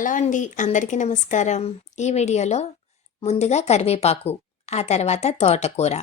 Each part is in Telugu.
హలో అండి అందరికీ నమస్కారం. ఈ వీడియోలో ముందుగా కరివేపాకు ఆ తర్వాత తోటకూర.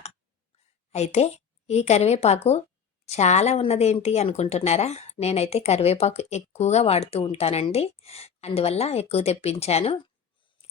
అయితే ఈ కరివేపాకు చాలా ఉన్నదేంటి అనుకుంటున్నారా? నేనైతే కరివేపాకు ఎక్కువగా వాడుతూ ఉంటానండి. అందువల్ల ఎక్కువ తెప్పించాను.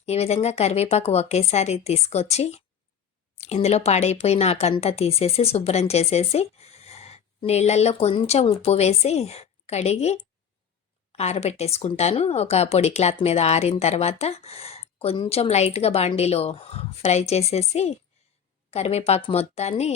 ఈ విధంగా కరివేపాకు ఒకేసారి తీసుకొచ్చి ఇందులో పాడైపోయిన ఆకంతా తీసేసి శుభ్రం చేసేసి నీళ్ళల్లో కొంచెం ఉప్పు వేసి కడిగి ఆరబెట్టేసుకుంటాను. ఒక పొడి క్లాత్ మీద ఆరిన తర్వాత కొంచెం లైట్గా బాండీలో ఫ్రై చేసేసి కరివేపాకు మొత్తాన్ని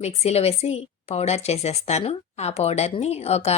మిక్సీలో వేసి పౌడర్ చేసేస్తాను. ఆ పౌడర్ని ఒక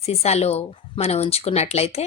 సీసాలో మనం ఉంచుకున్నట్లయితే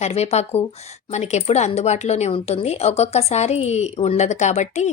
కరివేపాకు మనకి ఎప్పుడు అందుబాటులోనే ఉంటుంది. ఒక్కొక్కసారి ఉండదు కాబట్టి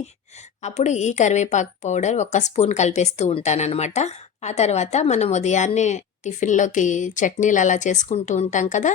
అప్పుడు ఈ కరివేపాకు పౌడర్ ఒక స్పూన్ కలిపేస్తూ ఉంటానన్నమాట. ఆ తర్వాత మనం ఉదయాన్నే టిఫిన్లోకి చట్నీలు అలా చేసుకుంటూ ఉంటాం కదా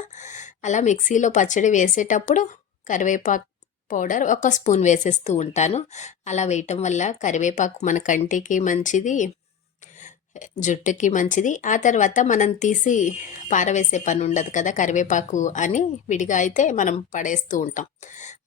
అలా మిక్సీలో పచ్చడి వేసేటప్పుడు కరివేపాకు పౌడర్ ఒక స్పూన్ వేసేస్తూ ఉంటాను. అలా వేయటం వల్ల కరివేపాకు మన కంటికి మంచిది జుట్టుకి మంచిది. ఆ తర్వాత మనం తీసి పారవేసే పని ఉండదు కదా కరివేపాకు అని విడిగా అయితే మనం పడేస్తూ ఉంటాం.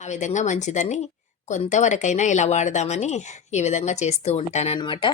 ఆ విధంగా మంచిదని కొంతవరకైనా ఇలా వాడదామని ఈ విధంగా చేస్తూ ఉంటానన్నమాట.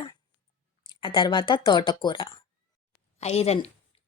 ఆ తర్వాత తోటకూర. ఐరన్.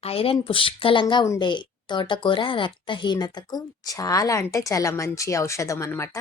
ఐరన్ పుష్కలంగా ఉండే తోటకూర రక్తహీనతకు చాలా అంటే చాలా మంచి ఔషధం అనమాట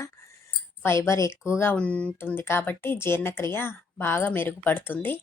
ఫైబర్ ఎక్కువగా ఉంటుంది కాబట్టి జీర్ణక్రియ బాగా మెరుగుపడుతుంది.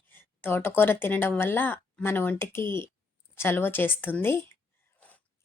తోటకూర తినడం వల్ల మన ఒంటికి చలువ చేస్తుంది.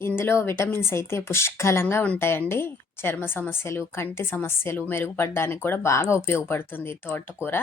ఇందులో విటమిన్స్ అయితే పుష్కలంగా ఉంటాయండి. చర్మ సమస్యలు కంటి సమస్యలు మెరుగుపడడానికి కూడా బాగా ఉపయోగపడుతుంది తోటకూర.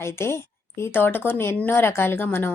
అయితే ఈ తోటకూరని ఎన్నో రకాలుగా మనం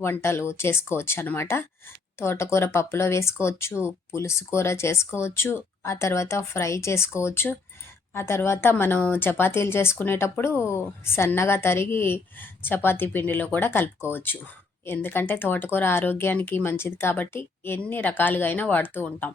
వంటలు చేసుకోవచ్చు అనమాట తోటకూర పప్పులో వేసుకోవచ్చు పులుసు కూర చేసుకోవచ్చు ఆ తర్వాత ఫ్రై చేసుకోవచ్చు. ఆ తర్వాత మనం చపాతీలు చేసుకునేటప్పుడు సన్నగా తరిగి చపాతీ పిండిలో కూడా కలుపుకోవచ్చు. ఎందుకంటే తోటకూర ఆరోగ్యానికి మంచిది కాబట్టి ఎన్ని రకాలుగా అయినా వాడుతూ ఉంటాం.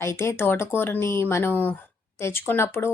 అయితే తోటకూరని మనం తెచ్చుకున్నప్పుడు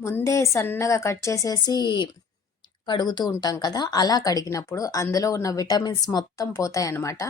ముందే సన్నగా కట్ చేసేసి కడుగుతూ ఉంటాం కదా! అలా కడిగినప్పుడు అందులో ఉన్న విటమిన్స్ మొత్తం పోతాయన్నమాట.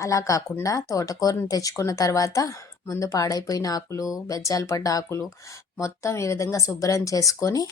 అలా కాకుండా తోటకూరను తెచ్చుకున్న తర్వాత ముందు పాడైపోయిన ఆకులు బెజ్జాలు పడ్డ ఆకులు మొత్తం ఈ విధంగా శుభ్రం చేసుకొని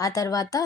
ఆ తర్వాత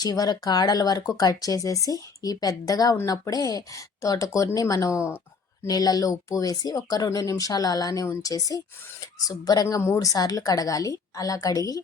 చివరి కాడల వరకు కట్ చేసేసి ఈ పెద్దగా ఉన్నప్పుడే తోటకూరని మనం నీళ్ళల్లో ఉప్పు వేసి ఒక రెండు నిమిషాలు అలానే ఉంచేసి శుభ్రంగా మూడు సార్లు కడగాలి. అలా కడిగి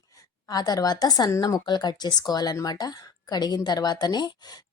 ఆ తర్వాత సన్న ముక్కలు కట్ చేసుకోవాలన్నమాట. కడిగిన తర్వాతనే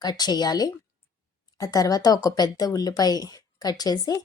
కట్ చేయాలి. ఆ తర్వాత ఒక పెద్ద ఉల్లిపాయ కట్ చేసి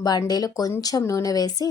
బండీలో కొంచెం నూనె వేసి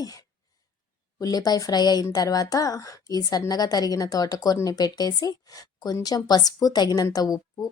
ఉల్లిపాయ ఫ్రై అయిన తర్వాత ఈ సన్నగా తరిగిన తోటకూరని పెట్టేసి కొంచెం పసుపు తగినంత ఉప్పు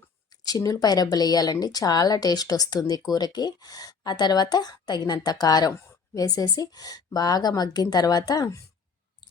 చిన్నులపాయ రబ్బలు వేయాలండి. చాలా టేస్ట్ వస్తుంది కూరకి. ఆ తర్వాత తగినంత కారం వేసేసి బాగా మగ్గిన తర్వాత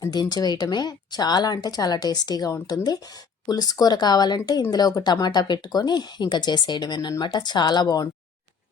దించి వేయటమే చాలా అంటే చాలా టేస్టీగా ఉంటుంది. పులుసు కూర కావాలంటే ఇందులో ఒక టమాటా పెట్టుకొని ఇంకా చేసేయడమేనమాట చాలా బాగుంటుంది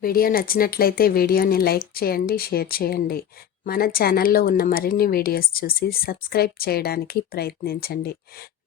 వీడియో నచ్చినట్లయితే వీడియోని లైక్ చేయండి షేర్ చేయండి. మన ఛానల్లో ఉన్న మరిన్ని వీడియోస్ చూసి సబ్స్క్రైబ్ చేయడానికి ప్రయత్నించండి.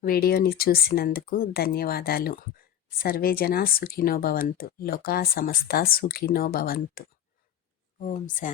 వీడియోని చూసినందుకు ధన్యవాదాలు. సర్వే జన సుఖినో భవంతు. లోకా సమస్త సుఖినో భవంతు. ఓం శాంతి.